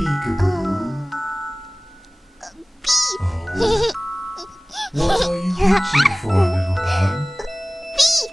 Peekaboo. Oh, what are you reaching for, little one? Beep.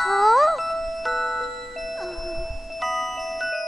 Huh?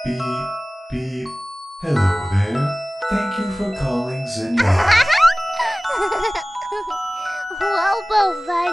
Beep, beep. Hello there. Thank you for calling Zenyatta. Well, funny.